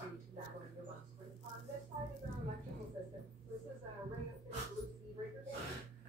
This side is our electrical system. This is a ring blue speed breaker.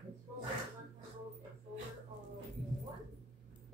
It's solar one.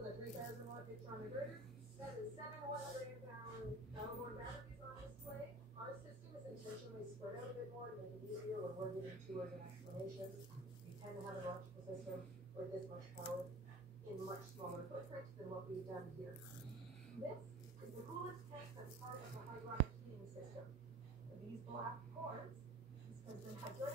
The three thousand watt that is seven one hundred amp hour Almor batteries on. Our system is intentionally spread out a bit more to make it easier tours and explanations. We tend to have an electrical system with this much power in much smaller footprint than what we've done here. This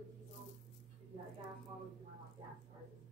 for diesel, we've got gas models, we've gas charges,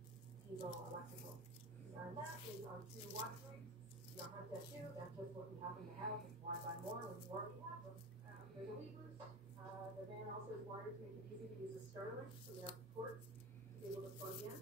diesel, electrical. Beyond that is our two watt streets. You don't have to have two, that's just what we happen to have, and why buy more when more we have them. Um, there's a weavers. Uh, the van also is wired to make it easy to use a Starlink, so we have ports to be able to plug in.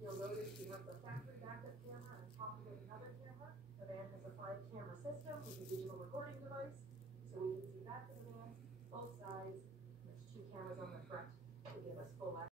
You'll notice you have the factory backup camera on top